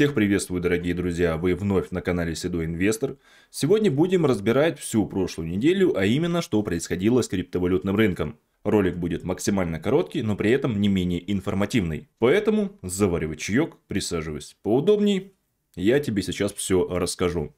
Всех приветствую, дорогие друзья, вы вновь на канале Седой Инвестор. Сегодня будем разбирать всю прошлую неделю, а именно, что происходило с криптовалютным рынком. Ролик будет максимально короткий, но при этом не менее информативный. Поэтому заваривай чаек, присаживайся поудобней, я тебе сейчас все расскажу.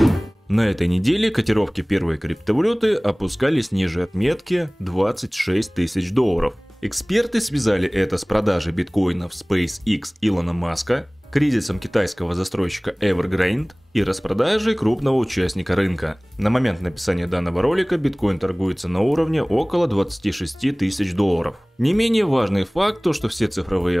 На этой неделе котировки первой криптовалюты опускались ниже отметки 26 тысяч долларов. Эксперты связали это с продажей биткоинов SpaceX Илона Маска, кризисом китайского застройщика Evergrande и распродажей крупного участника рынка. На момент написания данного ролика биткоин торгуется на уровне около 26 тысяч долларов. Не менее важный факт то, что все цифровые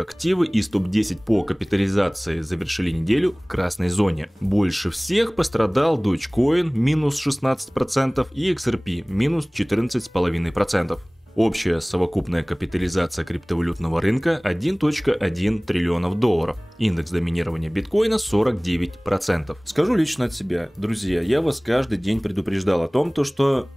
активы из топ-10 по капитализации завершили неделю в красной зоне. Больше всех пострадал Dogecoin минус 16% и XRP минус 14,5%. Общая совокупная капитализация криптовалютного рынка 1.1 триллионов долларов. Индекс доминирования биткоина 49%. Скажу лично от себя, друзья, я вас каждый день предупреждал о том, то, что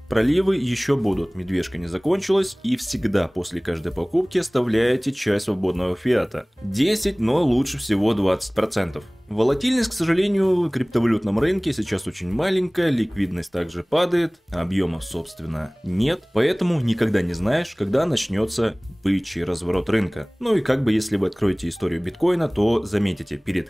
проливы еще будут, медвежка не закончилась и всегда после каждой покупки оставляете часть свободного фиата. 10, но лучше всего 20%. Волатильность, к сожалению, в криптовалютном рынке сейчас очень маленькая, ликвидность также падает, объемов, собственно, нет, поэтому никогда не знаешь, когда начнется бычий разворот рынка. Ну и как бы если вы откроете историю биткоина, то заметите, перед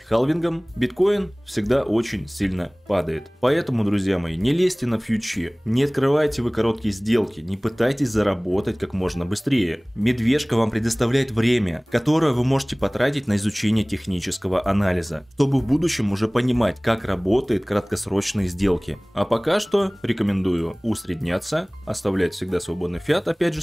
халвингом биткоин всегда очень сильно падает. Поэтому, друзья мои, не лезьте на фьючи, не открывайте вы короткие сделки, не пытайтесь заработать как можно быстрее. Медвежка вам предоставляет время, которое вы можете потратить на изучение технического анализа, чтобы в будущем уже понимать, как работает краткосрочные сделки. А пока что рекомендую усредняться, оставлять всегда свободный фиат, опять же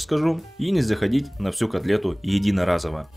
скажу, и не заходить на всю котлету единоразово.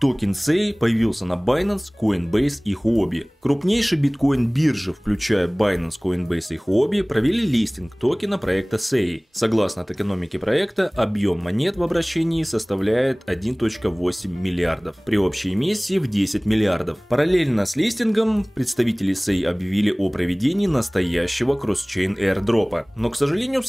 Токен SEI появился на Binance, Coinbase и Huobi. Крупнейшие биткоин-биржи, включая Binance, Coinbase и Huobi, провели листинг токена проекта SEI. Согласно токеномике проекта, объем монет в обращении составляет 1.8 миллиардов, при общей эмиссии в 10 миллиардов. Параллельно с листингом представители SEI объявили о проведении настоящего cross-chain airdrop а, но, к сожалению, в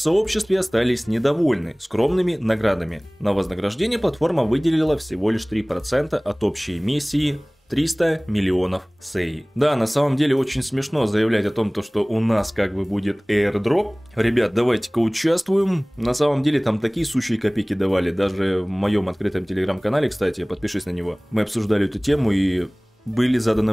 сообществе остались недовольны скромными наградами. На вознаграждение платформа выделила всего лишь 3% от общей эмиссии 300 миллионов сей. Да, на самом деле очень смешно заявлять о том, то, что у нас как бы будет airdrop. Ребят, давайте-ка участвуем. На самом деле там такие сущие копейки давали. Даже в моем открытом телеграм-канале, кстати, подпишись на него. Мы обсуждали эту тему и были заданы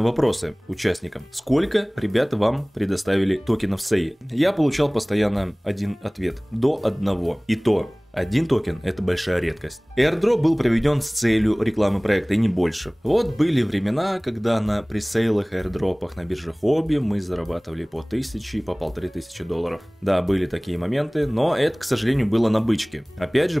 вопросы участникам. Сколько ребята вам предоставили токенов SEI? Я получал постоянно один ответ. До одного. И то один токен – это большая редкость. Airdrop был проведен с целью рекламы проекта и не больше. Вот были времена, когда на пресейлах, airdропах на бирже хобби мы зарабатывали по тысячи, по полторы тысячи долларов. Да, были такие моменты, но это, к сожалению, было на бычке. Опять же,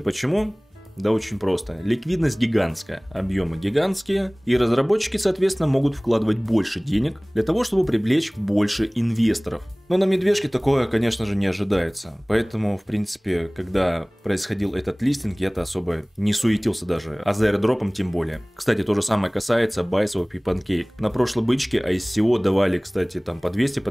почему? Да очень просто. Ликвидность гигантская, объемы гигантские, и разработчики, соответственно, могут вкладывать больше денег для того, чтобы привлечь больше инвесторов. Но на медвежке такое, конечно же, не ожидается. Поэтому, в принципе, когда происходил этот листинг, я-то особо не суетился даже. А за airdropом тем более. Кстати, то же самое касается Bicewap и Pancake. На прошлой бычке ICO давали, кстати, там по 200, по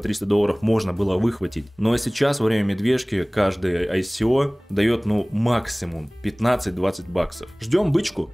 300 долларов можно было выхватить. Но сейчас, во время медвежки, каждый ICO дает, ну, максимум 15-20 баксов. Ждем бычку.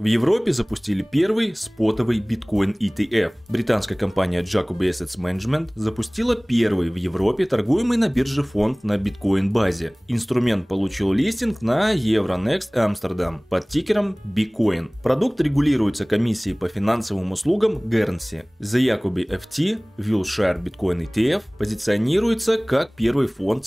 В Европе запустили первый спотовый биткоин ETF. Британская компания Jacobi Assets Management запустила первый в Европе торгуемый на бирже фонд на биткоин базе. Инструмент получил листинг на Euronext Amsterdam под тикером Bitcoin. Продукт регулируется комиссией по финансовым услугам Guernsey. The Jacobi FT Wilshire Bitcoin ETF позиционируется как первый фонд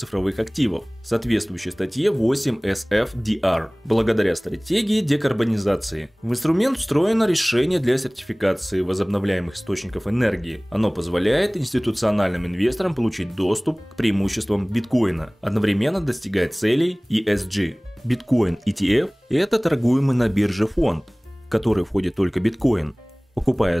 цифровых активов соответствующей статье 8 SFDR, благодаря стратегии декарбонизации. В инструмент встроено решение для сертификации возобновляемых источников энергии. Оно позволяет институциональным инвесторам получить доступ к преимуществам биткоина, одновременно достигая целей ESG. Биткоин ETF – это торгуемый на бирже фонд, в который входит только биткоин, Покупая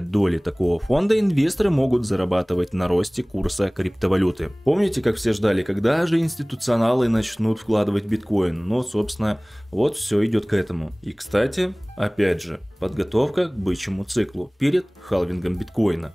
доли такого фонда, инвесторы могут зарабатывать на росте курса криптовалюты. Помните, как все ждали, когда же институционалы начнут вкладывать биткоин? Но, собственно, вот все идет к этому. И, кстати, опять же, подготовка к бычьему циклу перед халвингом биткоина.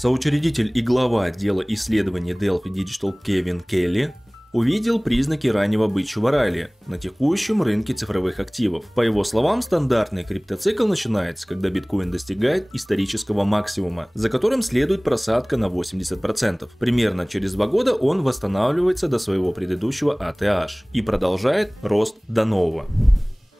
Соучредитель и глава отдела исследований Delphi Digital Кевин Келли увидел признаки раннего бычьего ралли на текущем рынке цифровых активов. По его словам, стандартный криптоцикл начинается, когда биткоин достигает исторического максимума, за которым следует просадка на 80%. Примерно через два года он восстанавливается до своего предыдущего ATH и продолжает рост до нового.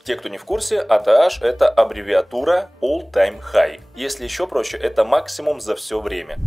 Те, кто не в курсе, ATH это аббревиатура All Time High. Если еще проще, это максимум за все время.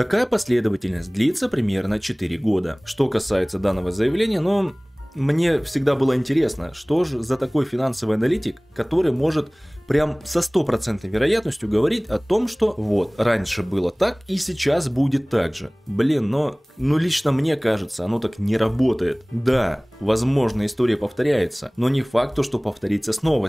Такая последовательность длится примерно 4 года. Что касается данного заявления, ну, мне всегда было интересно, что же за такой финансовый аналитик, который может прям со стопроцентной вероятностью говорить о том, что вот, раньше было так и сейчас будет так же. Блин, но, ну лично мне кажется, оно так не работает. Да, возможно история повторяется, но не факт, что повторится снова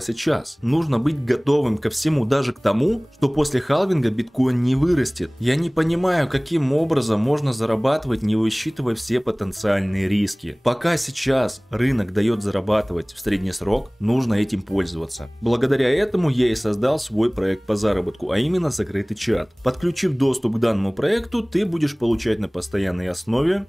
сейчас. Нужно быть готовым ко всему, даже к тому, что после халвинга биткоин не вырастет. Я не понимаю, каким образом можно зарабатывать, не высчитывая все потенциальные риски. Пока сейчас рынок дает зарабатывать в средний срок, нужно этим пользоваться. Благодаря этому я и создал свой проект по заработку, а именно закрытый чат. Подключив доступ к данному проекту, ты будешь получать на постоянной основе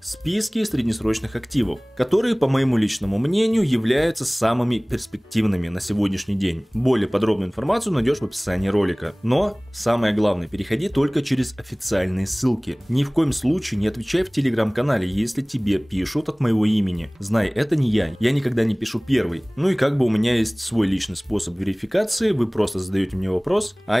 списки среднесрочных активов, которые, по моему личному мнению, являются самыми перспективными на сегодняшний день. Более подробную информацию найдешь в описании ролика. Но, самое главное, переходи только через официальные ссылки. Ни в коем случае не отвечай в телеграм-канале, если тебе пишут от моего имени. Знай, это не я, я никогда не пишу первый. Ну и как бы у меня есть свой личный способ верификации, вы просто задаете мне вопрос, а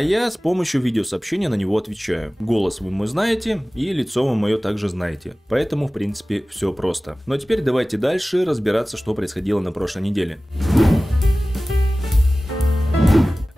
я с помощью видеосообщения на него отвечаю. Голос вы мой знаете, и лицо вы мое также знаете. Поэтому, в принципе, все просто. Но теперь давайте дальше разбираться, что происходило на прошлой неделе.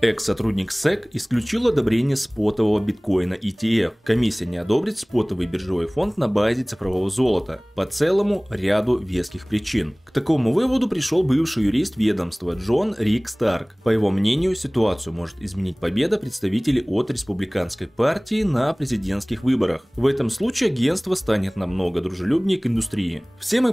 Экс-сотрудник SEC исключил одобрение спотового биткоина ETF. Комиссия не одобрит спотовый биржевой фонд на базе цифрового золота по целому ряду веских причин. К такому выводу пришел бывший юрист ведомства Джон Рик Старк. По его мнению, ситуацию может изменить победа представителей от республиканской партии на президентских выборах. В этом случае агентство станет намного дружелюбнее к индустрии. Все мы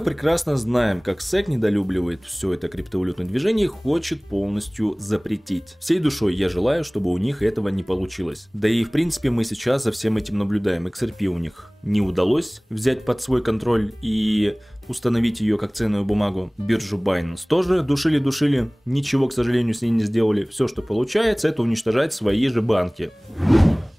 прекрасно знаем, как SEC недолюбливает все это криптовалютное движение и хочет полностью запретить. Всей душой душой я желаю, чтобы у них этого не получилось. Да и в принципе мы сейчас за всем этим наблюдаем. XRP у них не удалось взять под свой контроль и установить ее как ценную бумагу. Биржу Binance тоже душили-душили, ничего, к сожалению, с ней не сделали. Все, что получается, это уничтожать свои же банки.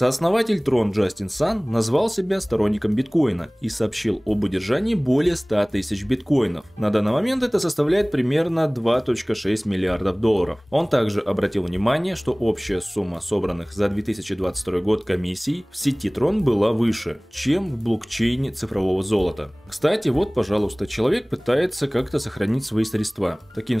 Сооснователь Трон Джастин Сан назвал себя сторонником биткоина и сообщил об удержании более 100 тысяч биткоинов. На данный момент это составляет примерно 2.6 миллиардов долларов. Он также обратил внимание, что общая сумма собранных за 2022 год комиссий в сети Трон была выше, чем в блокчейне цифрового золота. Кстати, вот, пожалуйста, человек пытается как-то сохранить свои средства. Таким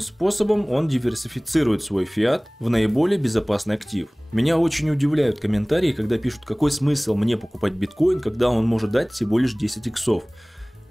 способом он диверсифицирует свой фиат в наиболее безопасный актив. Меня очень удивляют комментарии, когда пишут, какой смысл мне покупать биткоин, когда он может дать всего лишь 10 иксов.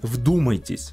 Вдумайтесь.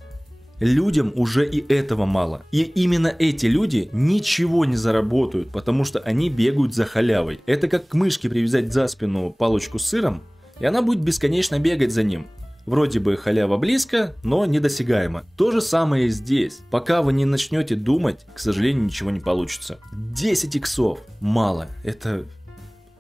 Людям уже и этого мало. И именно эти люди ничего не заработают, потому что они бегают за халявой. Это как к мышке привязать за спину палочку с сыром, и она будет бесконечно бегать за ним. Вроде бы халява близко, но недосягаемо. То же самое и здесь. Пока вы не начнете думать, к сожалению, ничего не получится. 10 иксов. Мало. Это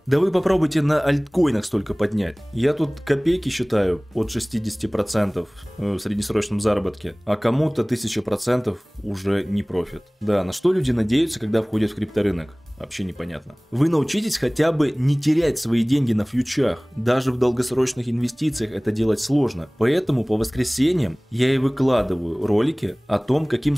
да вы попробуйте на альткоинах столько поднять. Я тут копейки считаю от 60% э, в среднесрочном заработке, а кому-то 1000% уже не профит. Да, на что люди надеются, когда входят в крипторынок? Вообще непонятно. Вы научитесь хотя бы не терять свои деньги на фьючах. Даже в долгосрочных инвестициях это делать сложно. Поэтому по воскресеньям я и выкладываю ролики о том, каким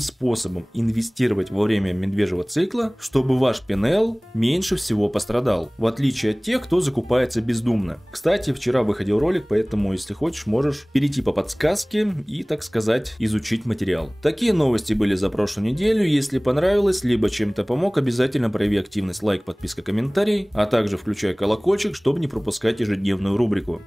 способом инвестировать во время медвежьего цикла, чтобы ваш PNL меньше всего пострадал. В отличие от тех, кто закупается бездумно. Кстати, вчера выходил ролик, поэтому если хочешь, можешь перейти по подсказке и, так сказать, изучить материал. Такие новости были за прошлую неделю. Если понравилось, либо чем-то помог, обязательно прояви активность, лайк, подписка, комментарий, а также включай колокольчик, чтобы не пропускать ежедневную рубрику.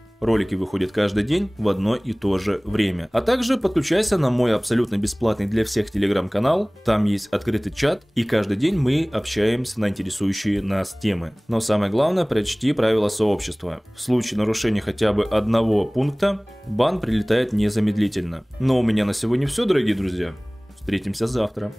Ролики выходят каждый день в одно и то же время. А также подключайся на мой абсолютно бесплатный для всех телеграм-канал, там есть открытый чат, и каждый день мы общаемся на интересующие нас темы. Но самое главное, прочти правила сообщества. В случае нарушения хотя бы одного пункта, бан прилетает незамедлительно. Но у меня на сегодня все, дорогие друзья. Встретимся завтра.